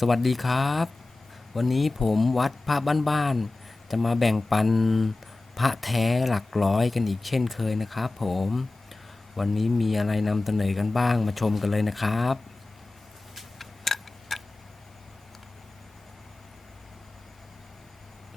สวัสดีครับ วันนี้ผมวัดพระบ้านๆจะมาแบ่งปันพระแท้หลักร้อยกันอีกเช่นเคยนะครับผม วันนี้มีอะไรนำเสนอกันบ้างมาชมกันเลยนะครับ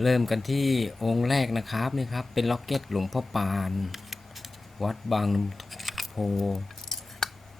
เริ่มกันที่องค์แรกนะครับนี่ครับ เป็นล็อกเก็ตหลวงพ่อปาน วัดบางโพ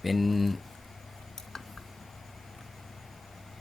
เป็น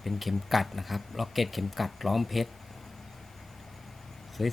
เป็นเข็มกัดนะครับล็อกเก็ตเข็มกัดล้อมเพชร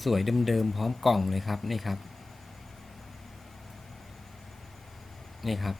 สวยๆเดิมๆพร้อมกล่องเลยครับนี่ครับนี่ครับ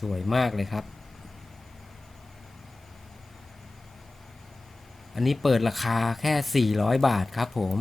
สวยมากเลยครับ อันนี้เปิดราคาแค่ 400 บาทครับผม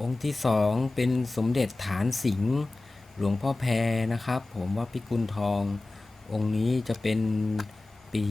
องค์ที่สองเป็นสมเด็จฐานสิงห์หลวงพ่อแพรนะครับ ผมว่าพิกุลทอง องค์นี้จะเป็นปี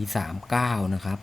39 นะครับ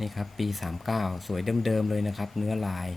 นี่ครับปี 39 สวยเดิมๆเลยนะครับ เนื้อลาย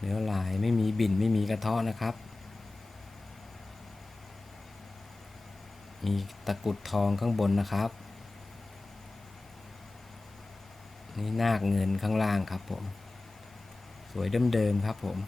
เนื้อลายไม่มีบิ่นไม่มีกระเทาะนะครับ มีตะกุดทองข้างบนนะครับ นี่นาคเงินข้างล่างครับผม สวยเดิมๆครับผม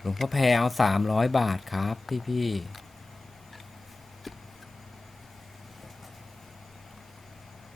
หลวงพ่อแพรเอาสามร้อยบาทครับพี่ๆ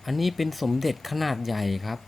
อันนี้เป็นสมเด็จขนาดใหญ่ครับ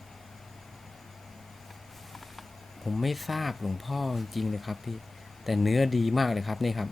ผมไม่ทราบหลวงพ่อจริงๆเลยครับพี่ แต่เนื้อดีมากเลยครับนี่ครับ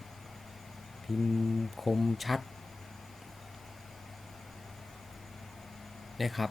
พิมพ์คมชัดนี่ยครับ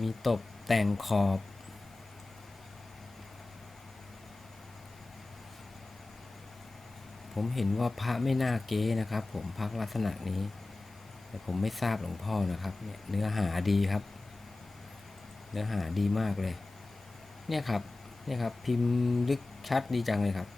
มีตกแต่งขอบ ผมเห็นว่าพระไม่น่าเก๊นะครับ ผมพักลักษณะนี้ แต่ผมไม่ทราบหลวงพ่อนะครับเนี่ยเนื้อหาดีครับ เนื้อหาดีมากเลย เนี่ยครับ เนี่ยครับ พิมพ์ลึกชัดดีจังเลยครับ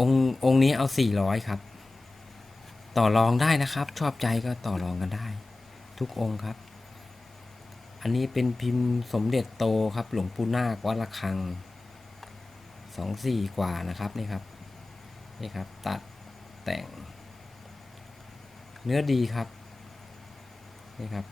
องค์องค์นี้เอาสี่ร้อยครับ ต่อรองได้นะครับ ชอบใจก็ต่อรองกันได้ ทุกองค์ครับ อันนี้เป็นพิมพ์สมเด็จโตครับ หลวงปู่นาควัดระฆังสองสี่กว่านะครับนี่ครับนี่ครับ ตัดแต่ง เนื้อดีครับนี่ครับ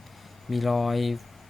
มีรอย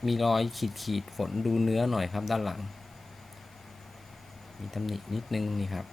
มีรอยขีดขีดฝนดูเนื้อหน่อยครับด้านหลัง มีตำหนินิดนึงนี่ครับ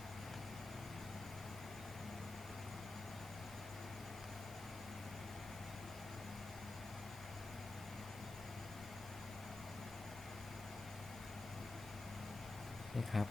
นี่ครับ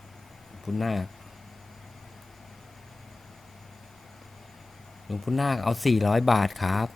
พุนาคหลวงพุนาคเอาสี่ร้อยบาทครับ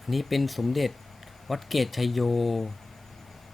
อันนี้เป็นสมเด็จวัดเกตชัยโย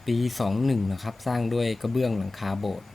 ปีสองหนึ่งนะครับ สร้างด้วยกระเบื้องหลังคาโบสถ์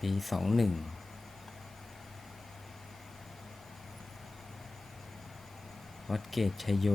ปีสองหนึ่งวัดเกตชัยโย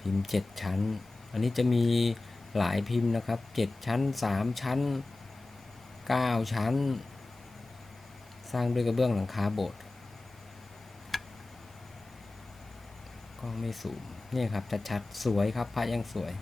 พิมพ์เจ็ดชั้น อันนี้จะมีหลายพิมพ์นะครับเจ็ดชั้นสามชั้นเก้าชั้น สร้างด้วยกระเบื้องหลังคาโบสถ์ก็ไม่สูงนี่ครับชัดๆสวยครับพระยังสวย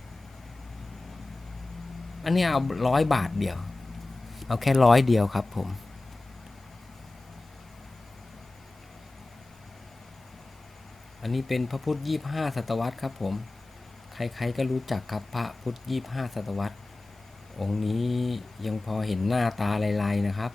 อันนี้เอาร้อยบาทเดียว เอาแค่ร้อยเดียวครับผม นนี้เป็นพระพุทธยี่ห้าศตวรรษครับผม ใครๆก็รู้จักครับพระพุทธยี่ห้าศตวรรษ องค์นี้ยังพอเห็นหน้าตาลายๆนะครับ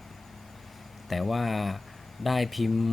แต่ว่าได้พิมพ์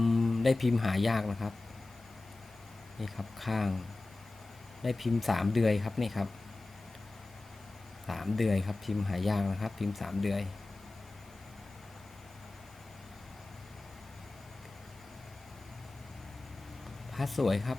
ได้พิมพ์หายากนะครับ นี่ครับข้าง ได้พิมพ์สามเดือยครับนี่ครับสามเดือยครับพิมพ์หายากนะครับ พิมพ์สามเดือย ระสวยครับ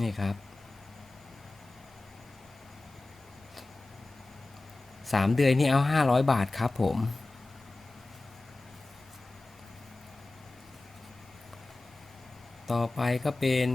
นี่ครับ สามเดือนนี่เอาห้าร้อยบาทครับผมต่อไปก็เป็น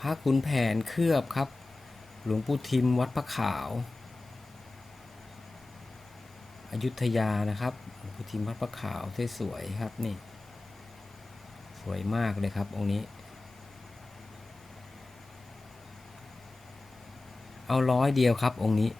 พระขุนแผนเคลือบครับ หลวงปู่ทิมวัดพระขาวอยุธยานะครับหลวงปู่ทิมวัดพระขาวสวยๆครับนี่ สวยมากเลยครับองค์นี้ เอาร้อยเดียวครับองค์นี้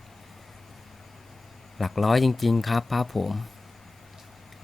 หลักร้อยจริง ๆ ครับพระผม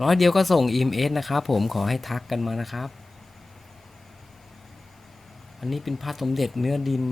ร้อยเดียวก็ส่ง EMS นะครับผมขอให้ทักกันมานะครับ อันนี้เป็นพระสมเด็จเนื้อดิน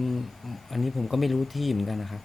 อันนี้ผมก็ไม่รู้ที่เหมือนกันนะครับ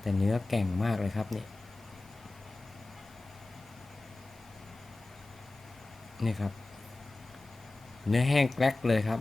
แต่เนื้อแก่งมากเลยครับเนี่ยนี่ครับ เนื้อแห้งแกลกเลยครับ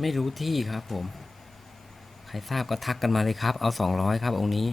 ไม่รู้ที่ครับผม ใครทราบก็ทักกันมาเลยครับ เอาสองร้อยครับองค์นี้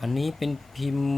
อันนี้เป็นพิมพ์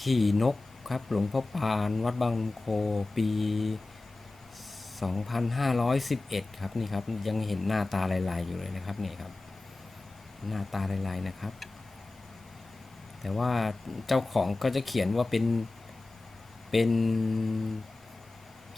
ขี่นกครับ หลวงพ่อปานวัดบางโคปี 2511 ครับนี่ครับ ยังเห็นหน้าตาลาย ๆ อยู่เลยนะครับนี่ครับ หน้าตาลาย ๆ นะครับ แต่ว่าเจ้าของก็จะเขียนว่าเป็นเป็น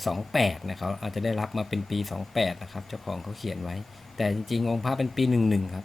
28นะครับอาจจะได้รับมาเป็นปี 28 นะครับ เจ้าของเขาเขียนไว้ แต่จริงๆองค์พระเป็นปี 11 ครับ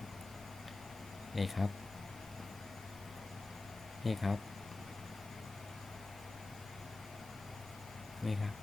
นี่ครับ นี่ครับ นี่ครับ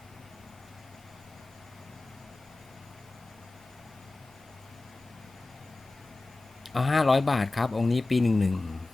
เอา 500 บาทครับ องค์นี้ปี 11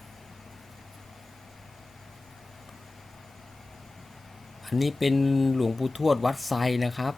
อันนี้เป็นหลวงปู่ทวดวัดไซนะครับ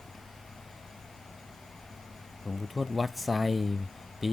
หลวงปู่ทวดวัดไซปี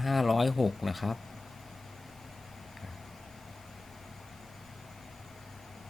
2506 นะครับ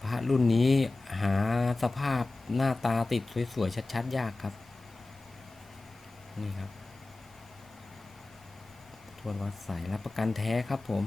พระรุ่นนี้หาสภาพหน้าตาติดสวย ๆ ชัด ๆ ยากครับ นี่ครับ ทวดวัดไซรับประกันแท้ครับผม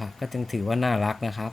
ผักก็จึงถือว่าน่ารักนะครับ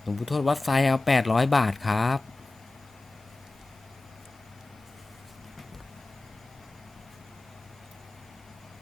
หลวงปู่ทวดวัดไซเอาแปดร้อยบาทครับ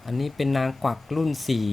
อันนี้เป็นนางกวักรุ่นสี่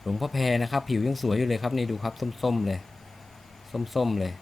หลวงพ่อแพรนะครับ ผิวยังสวยอยู่เลยครับนี่ดูครับส้มๆเลย ส้มๆเลย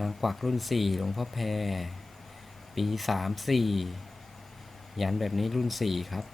นางกวักรุ่นสี่หลวงพ่อแพรปีสามสี่ ยันแบบนี้รุ่นสี่ครับ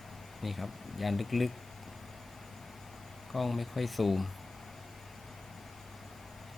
นี่ครับ ยันลึกๆ กล้องไม่ค่อยซูม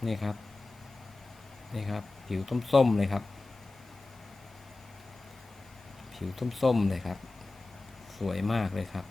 นี่ครับ นี่ครับ ผิวส้มๆเลยครับ ผิวส้มๆเลยครับ สวยมากเลยครับ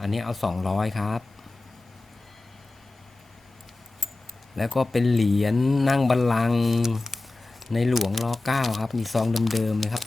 อันนี้เอาสองร้อยครับ แล้วก็เป็นเหรียญนั่งบัลลังก์ในหลวงรอเก้าครับ มีซองเดิมๆเลยครับ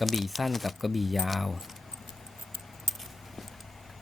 กระบี่สั้นกับกระบี่ยาว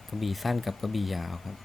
กระบี่สั้นกับกระบี่ยาวครับ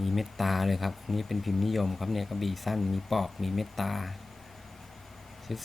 มีเม็ดตาเลยครับ นี่เป็นพิมพ์นิยมครับเนี่ยกระบี่สั้นมีปอกมีเม็ดตา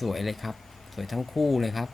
สวยๆเลยครับ สวยทั้งคู่เลยครับ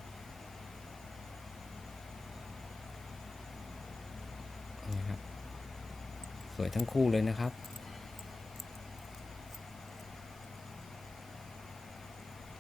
นี่ครับสวยทั้งคู่เลยนะครับ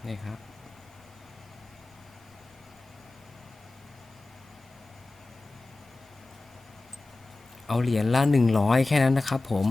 นี่ครับ เอาเหรียญละหนึ่งร้อยแค่นั้นนะครับผม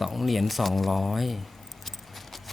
สองเหรียญสองร้อย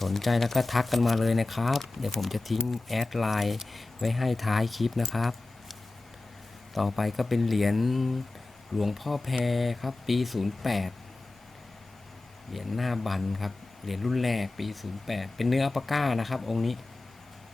สนใจแล้วก็ทักกันมาเลยนะครับ เดี๋ยวผมจะทิ้งแอดไลน์ไว้ให้ท้ายคลิปนะครับ ต่อไปก็เป็นเหรียญหลวงพ่อแพรครับ ปี 08 เหรียญหน้าบันครับ เหรียญรุ่นแรกปี 08 เป็นเนื้อปปาก้านะครับ องค์นี้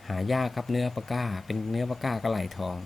หายากครับเนื้อปปาก้า เป็นเนื้อปปาก้ากระไหลทอง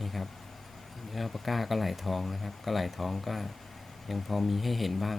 นี่ครับ เนื้อปาก้ากระไหลทองนะครับกระไหลทองก็ยังพอมีให้เห็นบ้าง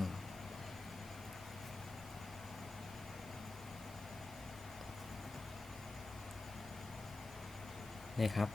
นี่ครับ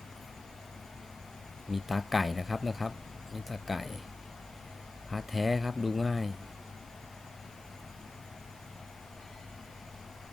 มีตาไก่นะครับนะครับมีตาไก่พระแท้ครับดูง่าย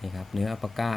นี่ครับ เนื้ออัปปาก้า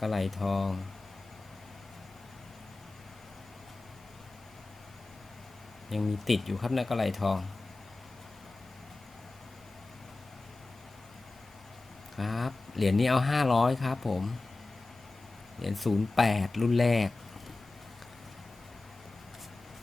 กระไหลทอง ยังมีติดอยู่ครับนะกระไหลทอง ครับ เหรียญนี้เอาห้าร้อยครับผม เหรียญศูนย์แปดรุ่นแรก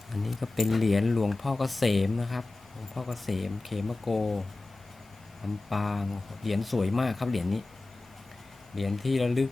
อันนี้ก็เป็นเหรียญหลวงพ่อเกษมนะครับหลวงพ่อเกษมเขมโกลำปางเหรียญสวยมากครับเหรียญนี้ เหรียญที่ระลึก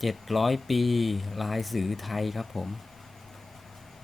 เจ็ดร้อยปีลายสือไทยครับผม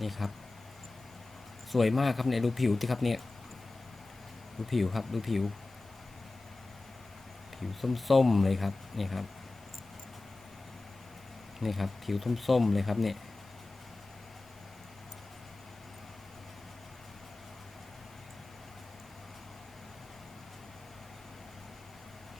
นี่ครับ วยมากครับเนี่ยดูผิวที่ครับเนี่ยดูผิวครับดูผิว ผิวส้มๆเลยครับนี่ครับนี่ครับ ผิวส้มๆเลยครับเนี่ย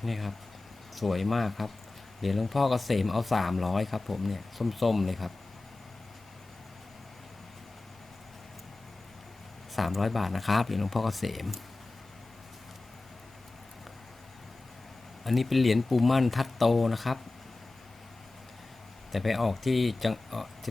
นี่ครับ สวยมากครับเหรียญหลวงพ่อเกษมเอาสามร้อยครับ ผมเนี่ย ส้มๆเลยครับ สามร้อยบาทนะครับเหรียญหลวงพ่อเกษม อันนี้เป็นเหรียญปูมั่นทัดโตนะครับ แต่ไปออกที่จังเอ่อจะ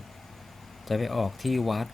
จะไปออกที่วัด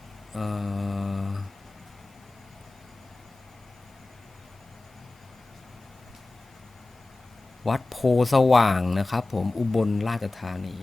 วัดโพสว่างนะครับผมอุบลราชธานี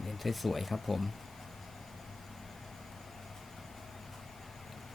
เหรียญสวยๆครับผม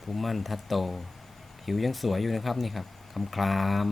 ปูมั่นทัดโต ผิวยังสวยอยู่นะครับนี่ครับคำคลาม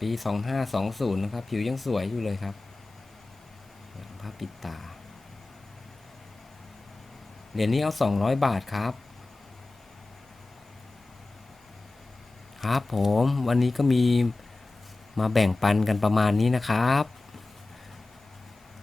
ปีสองห้าสองศูนย์นะครับ ผิวยังสวยอยู่เลยครับผ้าปิดตา เหรียญนี้เอาสองร้อยบาทครับ ครับผม วันนี้ก็มีมาแบ่งปันกันประมาณนี้นะครับ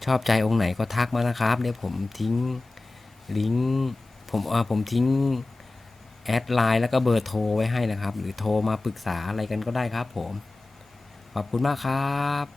ชอบใจองค์ไหนก็ทักมานะครับเดี๋ยวผมทิ้งลิงก์ผมอ่าผมทิ้งแอดไลน์แล้วก็เบอร์โทรไว้ให้นะครับ หรือโทรมาปรึกษาอะไรกันก็ได้ครับผม ขอบคุณมากครับ